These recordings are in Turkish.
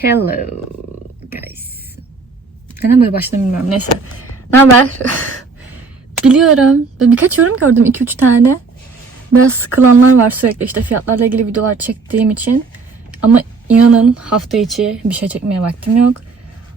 Hello guys. Neden böyle başladım bilmiyorum. Neyse. Ne haber? Biliyorum. Birkaç yorum gördüm. 2-3 tane. Biraz sıkılanlar var sürekli işte fiyatlarla ilgili videolar çektiğim için. Ama inanın hafta içi bir şey çekmeye vaktim yok.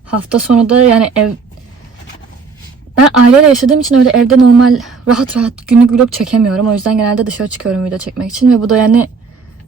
Hafta sonu da yani ev... Ben aileyle yaşadığım için öyle evde normal rahat rahat günlük vlog çekemiyorum. O yüzden genelde dışarı çıkıyorum video çekmek için. Ve bu da yani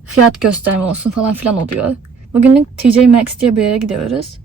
fiyat gösterme olsun falan filan oluyor. Bugünlük TJ Maxx diye bir yere gidiyoruz.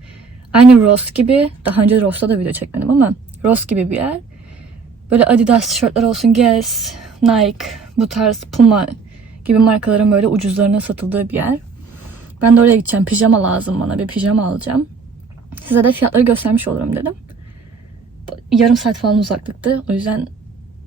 Aynı Ross gibi. Daha önce Ross'ta da video çekmedim ama Ross gibi bir yer. Böyle Adidas tişörtler olsun, Guess, Nike, bu tarz Puma gibi markaların böyle ucuzlarına satıldığı bir yer. Ben de oraya gideceğim. Pijama lazım bana. Bir pijama alacağım. Size de fiyatları göstermiş olurum dedim. Yarım saat falan uzaklıkta. O yüzden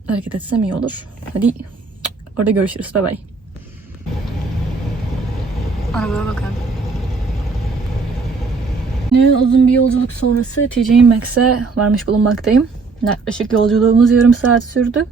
hareket etsem iyi olur. Hadi orada görüşürüz. Bay bay. Arabaya bakın. Uzun bir yolculuk sonrası TJ Maxx'e varmış bulunmaktayım. Yaklaşık yolculuğumuz yarım saat sürdü.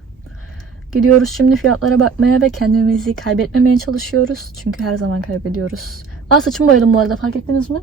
Gidiyoruz şimdi fiyatlara bakmaya ve kendimizi kaybetmemeye çalışıyoruz. Çünkü her zaman kaybediyoruz. Aa saçımı boyadım bu arada fark ettiniz mi?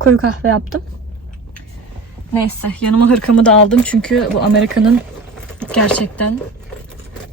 Kuru kahve yaptım. Neyse yanıma hırkamı da aldım çünkü bu Amerika'nın gerçekten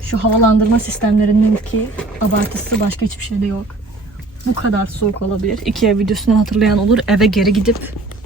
şu havalandırma sistemlerindeki abartısı başka hiçbir şeyde yok. Bu kadar soğuk olabilir. Ikea videosundan hatırlayan olur. Eve geri gidip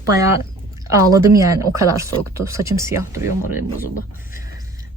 bayağı ağladım yani. O kadar soğuktu. Saçım siyah duruyor moralim bozuldu.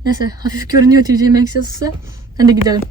Neyse hafif görünüyor TJ Maxx yazısı. Hadi gidelim.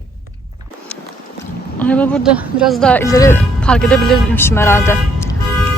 Araba burada. Biraz daha ileri park edebilirmişim herhalde.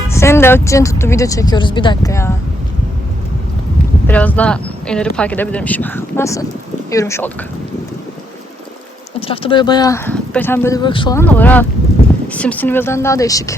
Senin de ötçüğün tuttu video çekiyoruz. Bir dakika ya. Biraz daha ileri park edebilirmişim. Nasıl? Yürümüş olduk. Etrafta böyle bayağı Bed Body Works da var ha. Simpsonville'den daha değişik.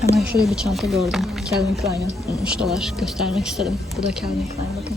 Hemen şöyle bir çanta gördüm. Calvin Klein'in 60 dolar göstermek istedim. Bu da Calvin Klein bakın.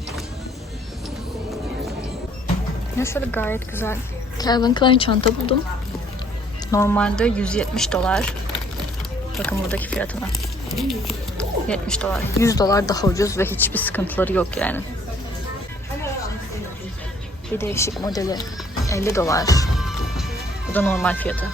Ya şöyle gayet güzel. Calvin Klein çanta buldum. Normalde 170 dolar. Bakın buradaki fiyatına. 70 dolar. 100 dolar daha ucuz ve hiçbir sıkıntıları yok yani. Bir değişik modeli 50 dolar. Bu da normal fiyatı.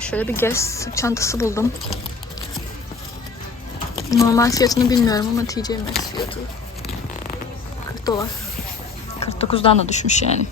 Şöyle bir sırt çantası buldum. Normal fiyatını bilmiyorum ama TJ Maxx fiyatı 40 dolar. 49'dan da düşmüş yani.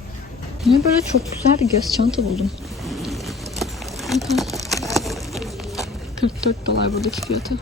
Yine böyle çok güzel bir Guess çanta buldum. Bakın. 44 dolar buradaki fiyatı.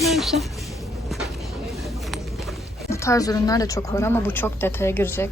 Neyse. Tarz ürünler de çok var ama bu çok detaya girecek.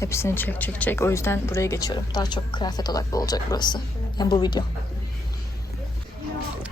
Hepsini çek çek çek. O yüzden buraya geçiyorum. Daha çok kıyafet odaklı olacak burası. Yani bu video.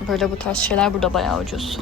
Böyle bu tarz şeyler burada bayağı ucuz.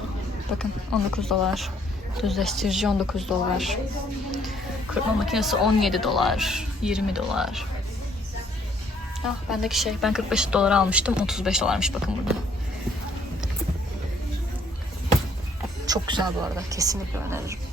Bakın 19 dolar. Düzleştirici 19 dolar. Kırpma makinesi 17 dolar. 20 dolar. Ah bendeki şey. Ben 45 dolar almıştım. 35 dolarmış bakın burada. Çok güzel bu arada. Kesinlikle öneririm.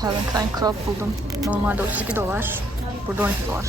Calvin Klein crop buldum. Normalde 32 dolar. Burada 12 dolar.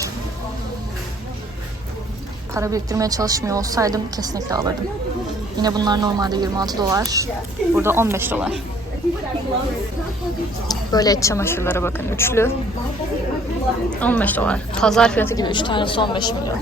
Para biriktirmeye çalışmıyor olsaydım kesinlikle alırdım. Yine bunlar normalde 26 dolar. Burada 15 dolar. Böyle et çamaşırlara bakın. Üçlü. 15 dolar. Pazar fiyatı gibi 3 tanesi 15 milyon.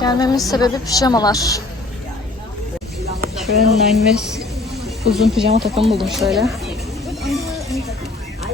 Gelmemin sebebi pijamalar. Şöyle Nine West uzun pijama takımı buldum şöyle.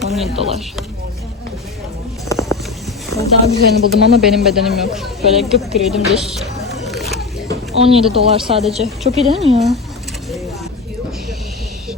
17 dolar. Daha güzelini buldum ama benim bedenim yok. Böyle gıpgırı dümdüz. 17 dolar sadece. Çok iyi değil mi ya?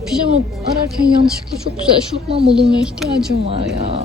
Pijama ararken yanlışlıkla çok güzel eşofman buldum ve ihtiyacım var ya.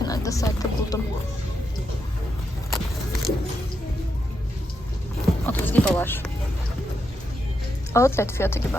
Bakın saatte buldum. 32 dolar. Outlet fiyatı gibi.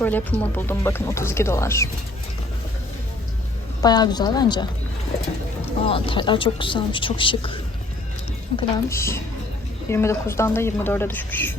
Böyle puma buldum bakın 32 dolar. Bayağı güzel bence. Aa, taytlar çok güzelmiş, çok şık. Ne kadarmış? 29'dan da 24'e düşmüş.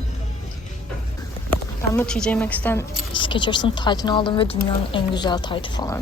Ben bu TJ Maxx'ten Skechers'ın taytını aldım ve dünyanın en güzel taytı falan.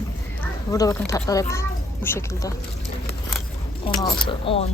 Burada bakın taytlar hep bu şekilde. 16, 10.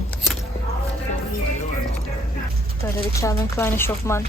Böyle bir Calvin Klein eşofman.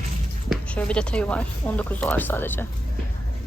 Şöyle bir detayı var. 19 dolar sadece.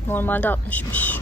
Normalde 60'mış.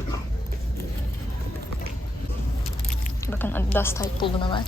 Bakın Adidas Type buldum hemen.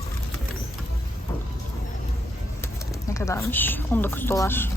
Ne kadarmış? 19 dolar.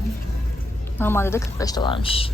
Normalde de 45 dolarmış.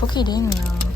Çok iyi değil mi ya?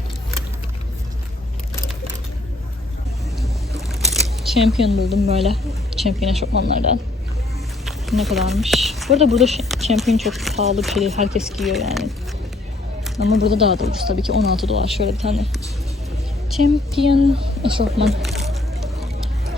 Champion buldum böyle. Champion eşofmanlardan. Ne kadarmış? Burada burada ş- Champion çok pahalı bir şey. Herkes giyiyor yani. Ama burada daha da ucuz tabii ki 16 dolar. Şöyle bir tane. Champion eşofman.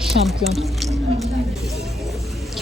Şampiyon.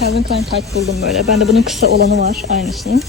Calvin Klein tight buldum böyle. Bende bunun kısa olanı var aynısının.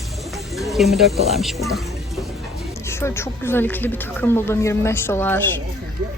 24 dolarmış burada. Şöyle çok güzel ikili bir takım buldum. 25 dolar.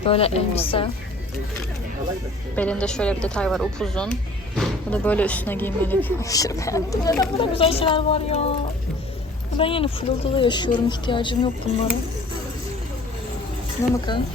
Böyle elbise. Belinde şöyle bir detay var upuzun. Bu da böyle üstüne giymelik. Aşırı beğendim. Neden burada güzel şeyler var ya? Ben yeni Florida'da yaşıyorum. İhtiyacım yok bunlara. Şuna bakın.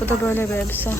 Bu da böyle bir elbise.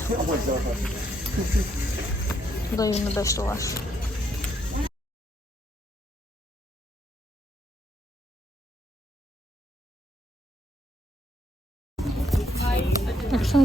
Bu da 25 dolar.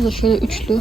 Baksanıza şöyle üçlü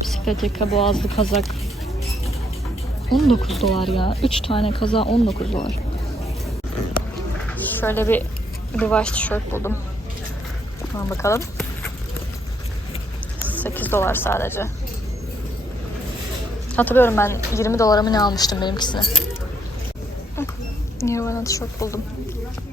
bisiklet yaka, boğazlı kazak. 19 dolar ya. 3 tane kaza 19 dolar. Şöyle bir Levi's tişört buldum. Hemen bakalım. 8 dolar sadece. Hatırlıyorum ben 20 dolara mı ne almıştım benimkisini. Nirvana tişört buldum.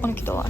12 dolar.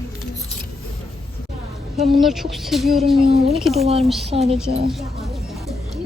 Ben bunları çok seviyorum ya. 12 dolarmış sadece.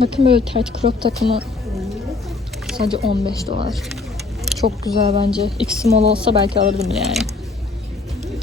Bakın böyle tight crop takımı sadece 15 dolar. Çok güzel bence. X small olsa belki alırdım yani.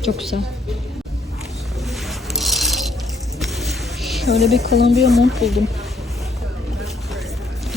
Çok güzel. Şöyle bir Columbia mont buldum.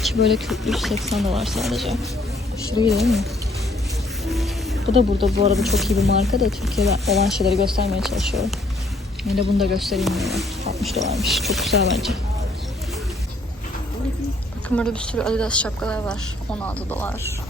İçi böyle köklü 80 dolar sadece. Aşırı iyi değil mi? Bu da burada bu arada çok iyi bir marka da Türkiye'de olan şeyleri göstermeye çalışıyorum. Yine bunu da göstereyim yani. 60 dolarmış. Çok güzel bence. Bakın burada bir sürü Adidas şapkalar var. 16 dolar.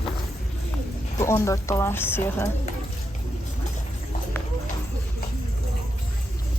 Bu 14 dolar siyahı.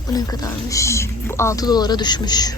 Bu ne kadarmış? Bu 6 dolara düşmüş.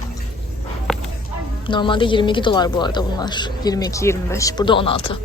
Normalde 22 dolar bu arada bunlar. 22-25. Burada 16.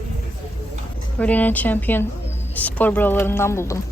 Böyle yine Champion spor bralarından buldum.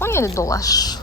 17 dolar.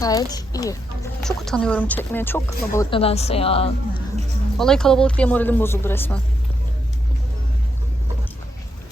Gayet iyi. Çok utanıyorum çekmeye. Çok kalabalık nedense ya. Vallahi kalabalık diye moralim bozuldu resmen.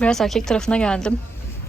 Biraz erkek tarafına geldim.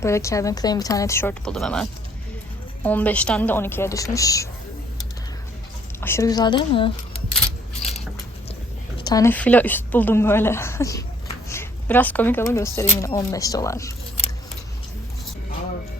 Böyle Calvin Klein bir tane tişört buldum hemen. 15'ten de 12'ye düşmüş. Aşırı güzel değil mi? Bir tane fila üst buldum böyle. Biraz komik ama göstereyim yine 15 dolar.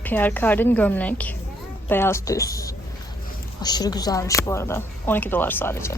Pierre Cardin gömlek. Beyaz düz. Aşırı güzelmiş bu arada. 12 dolar sadece.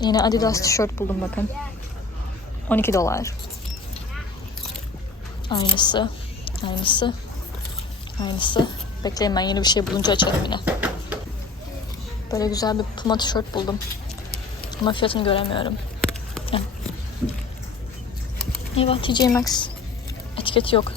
Yine Adidas tişört buldum bakın. 12 dolar. Aynısı. Aynısı. Aynısı. Bekleyin ben yeni bir şey bulunca açarım yine. Böyle güzel bir Puma tişört buldum. Ama fiyatını göremiyorum. Eyvah TJ Maxx. Etiketi yok.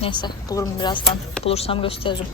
Neyse bulurum birazdan. Bulursam gösteririm.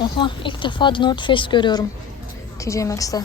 Oha ilk defa The North Face görüyorum. TJ Maxx'te.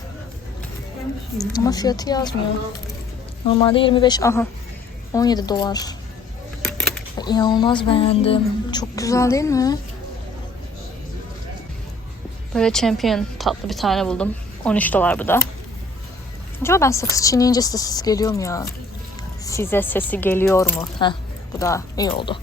Ama fiyatı yazmıyor. Normalde 25. Aha. 17 dolar. İnanılmaz beğendim. Çok güzel değil mi? Böyle Champion tatlı bir tane buldum. 13 dolar bu da. Acaba ben sakız çiğneyince size ses geliyor mu ya? Size sesi geliyor mu? Heh, bu da iyi oldu.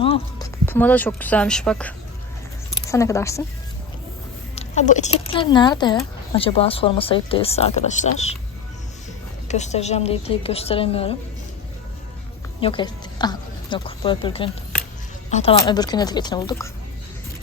Aa, Puma da çok güzelmiş bak. Sen ne kadarsın? Ha, bu etiketler nerede? Acaba sorma sayıp değilse arkadaşlar. Göstereceğim deyip deyip gösteremiyorum. Yok et. Aha, yok bu öbürkünün. Ha, tamam öbürkünün etiketini bulduk.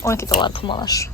12 dolar pumalar.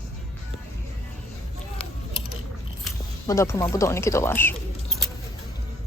Bu da puma, bu da 12 dolar.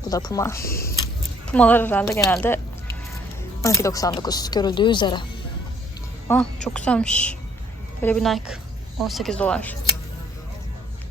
Bu da puma. Pumalar herhalde genelde 12.99 görüldüğü üzere. Ah çok güzelmiş. Böyle bir Nike. 18 dolar.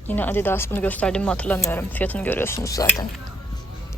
Yine Adidas bunu gösterdiğimi hatırlamıyorum. Fiyatını görüyorsunuz zaten.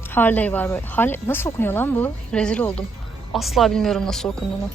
Harley var böyle. Harley nasıl okunuyor lan bu? Rezil oldum. Asla bilmiyorum nasıl okunduğunu.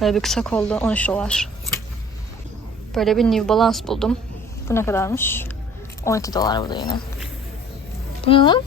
Böyle bir kısa kollu 13 dolar. Böyle bir New Balance buldum. Bu ne kadarmış? 12 dolar bu da yine. Bu ne lan?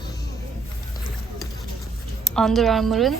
Under Armour'ın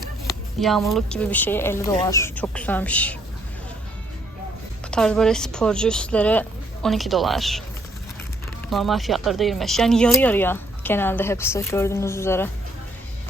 yağmurluk gibi bir şeyi 50 dolar. Çok güzelmiş. Tarz böyle sporcu üstlere 12 dolar. Normal fiyatları da 25. Yani yarı yarıya genelde hepsi gördüğünüz üzere.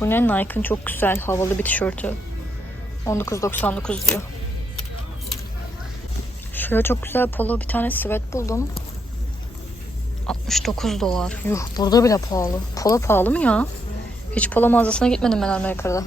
Bu ne? Nike'ın çok güzel havalı bir tişörtü. 19.99 diyor. Şöyle çok güzel polo bir tane sweat buldum. 69 dolar. Yuh burada bile pahalı. Polo pahalı mı ya? Hiç polo mağazasına gitmedim ben Amerika'da.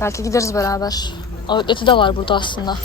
Belki gideriz beraber. Outlet'i de var burada aslında.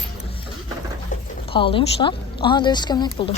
Pahalıymış lan. Aha deriz gömlek buldum.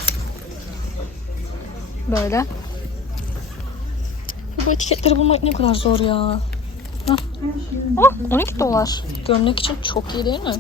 Böyle. Bu etiketleri bulmak ne kadar zor ya. Hah. Ah, 12 dolar. Gömlek için çok iyi değil mi?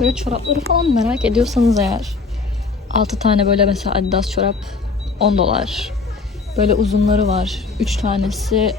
Böyle çorapları falan merak ediyorsanız eğer 6 tane böyle mesela Adidas çorap 10 dolar. Böyle uzunları var. 3 tanesi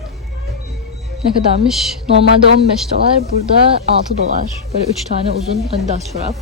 ne kadarmış? Normalde 15 dolar. Burada 6 dolar. Böyle 3 tane uzun Adidas çorap.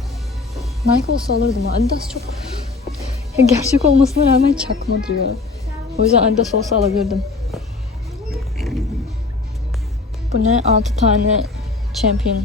Nike olsa alırdım Adidas çok gerçek olmasına rağmen çakma duruyor. O yüzden Adidas olsa alabilirdim. Bu ne? 6 tane Champion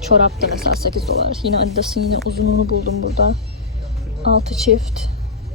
çorap da mesela 8 dolar. Yine Adidas'ın yine uzunluğunu buldum burada. 6 çift.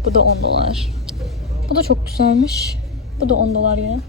Bu da 10 dolar. Bu da çok güzelmiş. Bu da 10 dolar yine.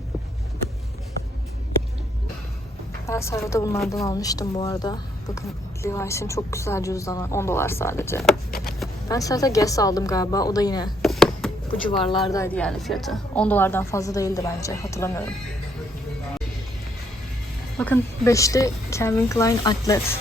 Ben Sara'da bunlardan almıştım bu arada. Bakın Levi's'in çok güzel cüzdanı. 10 dolar sadece. Ben Sara'da Guess aldım galiba. O da yine bu civarlardaydı yani fiyatı. 10 dolardan fazla değildi bence. Hatırlamıyorum. Bakın 5'te Calvin Klein Atlet.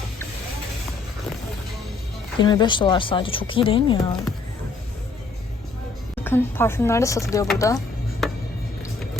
25 dolar sadece. Çok iyi değil mi ya? Bakın parfümler de satılıyor burada.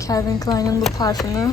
Calvin Klein'in bu parfümü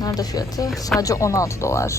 Nerede fiyatı? Sadece 16 dolar.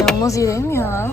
İnanılmaz iyi değil mi ya?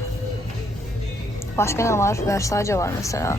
Başka ne var? Versace var mesela.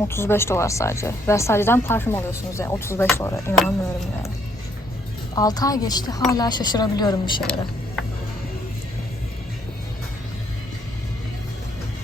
35 dolar sadece. Versace'den parfüm alıyorsunuz yani 35 dolara. İnanamıyorum yani. 6 ay geçti hala şaşırabiliyorum bir şeylere.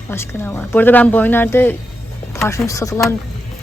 Başka ne var? Bu arada ben Boyner'de parfüm satılan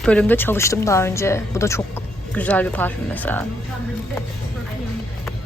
bölümde çalıştım daha önce. Bu da çok güzel bir parfüm mesela.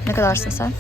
Ne kadarsın sen?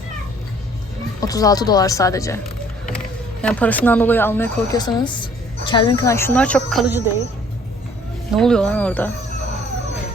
36 dolar sadece. Yani parasından dolayı almaya korkuyorsanız Calvin Klein şunlar çok kalıcı değil. Ne oluyor lan orada?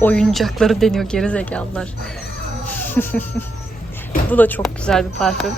Oyuncakları deniyor geri zekalılar. Bu da çok güzel bir parfüm.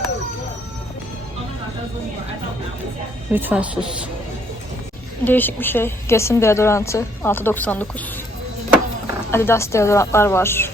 Lütfen sus. Değişik bir şey. Guess'in deodorantı 6.99. Adidas deodorantlar var.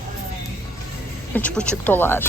3.5 dolar.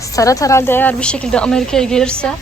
Serhat herhalde eğer bir şekilde Amerika'ya gelirse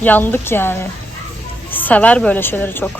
yandık yani. Sever böyle şeyleri çok.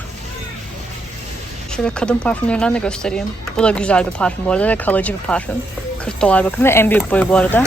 Şöyle kadın parfümlerinden de göstereyim. Bu da güzel bir parfüm bu arada ve kalıcı bir parfüm. 40 dolar bakın ve en büyük boyu bu arada.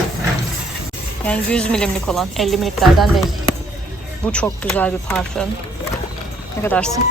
Yani 100 milimlik olan 50 miliklerden değil. Bu çok güzel bir parfüm. Ne kadarsın?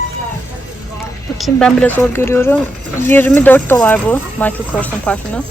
Bakayım ben bile zor görüyorum. 24 dolar bu Michael Kors'un parfümü.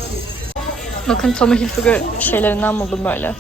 Bakın Tommy Hilfiger şeylerinden buldum böyle.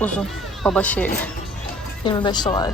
Uzun. Baba şeyi. 25 dolar.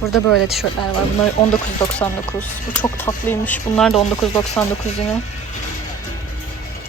Burada böyle tişörtler var. Bunlar 19.99. Bu çok tatlıymış. Bunlar da 19.99 yine.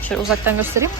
Şöyle uzaktan göstereyim.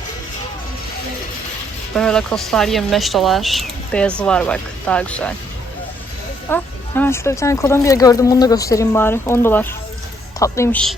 Böyle Lacoste'lar 25 dolar. Beyazı var bak. Daha güzel. Ah, hemen şurada bir tane Kolombiya gördüm. Bunu da göstereyim bari. 10 dolar. Tatlıymış.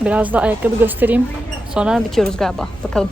Biraz da ayakkabı göstereyim. Sonra bitiyoruz galiba. Bakalım.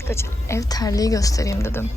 Birkaç ev terliği göstereyim dedim.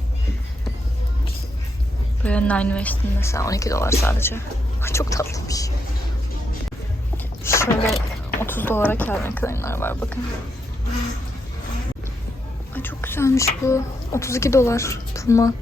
Böyle Nine West'in mesela 12 dolar sadece. Ay, Çok tatlıymış. Şöyle 30 dolara Calvin Klein'ler var bakın. Ay çok güzelmiş bu. 32 dolar Puma.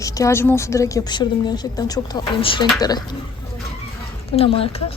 İhtiyacım olsa direkt yapışırdım gerçekten. Çok tatlıymış renkleri. Bu ne marka?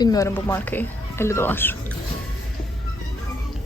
Bilmiyorum bu markayı. 50 dolar.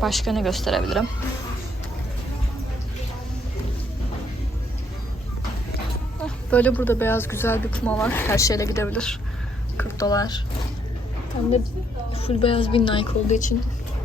Başka ne gösterebilirim? Hah, Böyle burada beyaz güzel bir puma var. Her şeyle gidebilir. 40 dolar. Tam da full beyaz bir Nike olduğu için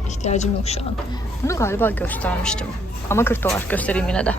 ihtiyacım yok şu an. Bunu galiba göstermiştim. Ama 40 dolar göstereyim yine de.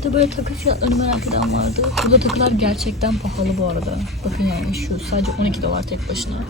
Burada böyle takı fiyatlarını merak eden vardı. Burada takılar gerçekten pahalı bu arada. Bakın yani şu sadece 12 dolar tek başına.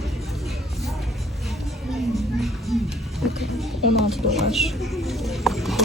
Bakın 16 dolar.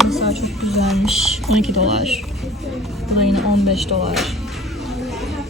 Bu mesela çok güzelmiş. 12 dolar. Bu da yine 15 dolar.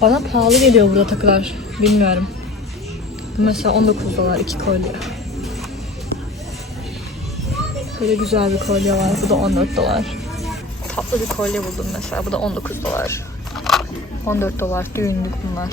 Bana pahalı geliyor burada takılar. Bilmiyorum. Bu mesela 19 dolar iki kolye. Böyle güzel bir kolye var. Bu da 14 dolar. Tatlı bir kolye buldum mesela. Bu da 19 dolar. 14 dolar. Düğünlük bunlar.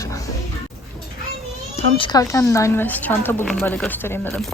Tam çıkarken Nine West çanta buldum böyle göstereyim dedim.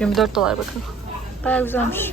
24 dolar bakın. Bayağı güzelmiş.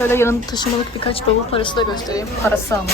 Böyle yanımda taşımalık birkaç bavul parası da göstereyim. Parası ama.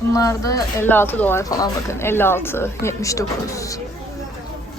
Bunlar da 56 dolar falan bakın. 56, 79.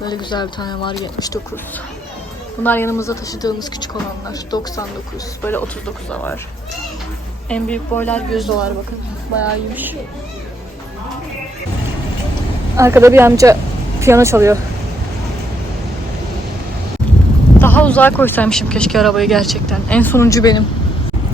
Böyle güzel bir tane var 79. Bunlar yanımızda taşıdığımız küçük olanlar. 99. Böyle 39 da var. En büyük boylar 100 dolar bakın. Bayağı iyiymiş. Arkada bir amca piyano çalıyor. Daha uzağa koysaymışım keşke arabayı gerçekten. En sonuncu benim.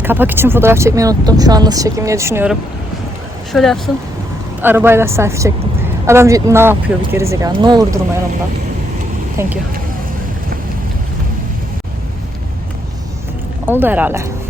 Kapak için fotoğraf çekmeyi unuttum. Şu an nasıl çekeyim diye düşünüyorum. Şöyle yapsın. Arabayla selfie çektim. Adam ne yapıyor bir kere zekalı. Ne olur durma yanımda. Thank you. Oldu herhalde.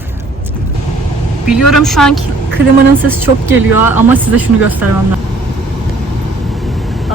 Biliyorum şu anki klimanın sesi çok geliyor ama size şunu göstermem lazım.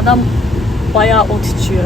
Adam bayağı ot içiyor.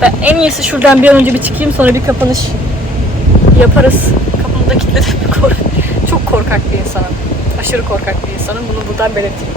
ben en iyisi şuradan bir an önce bir çıkayım sonra bir kapanış yaparız. Kapımı da kilitledim. Çok korkak bir insanım. Aşırı korkak bir insanım. Bunu buradan belirteyim.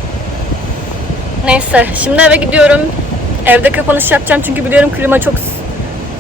Neyse şimdi eve gidiyorum. Evde kapanış yapacağım çünkü biliyorum klima çok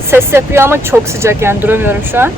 ses yapıyor ama çok sıcak yani duramıyorum şu an.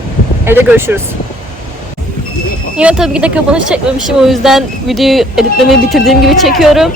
Evde görüşürüz. Yine tabii ki de kapanış çekmemişim o yüzden videoyu editlemeyi bitirdiğim gibi çekiyorum.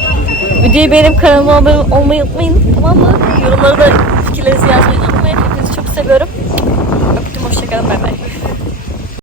Videoyu beğenip kanalıma abone olmayı unutmayın tamam mı? Yorumları da fikirlerinizi yazmayı unutmayın. Hepinizi çok seviyorum.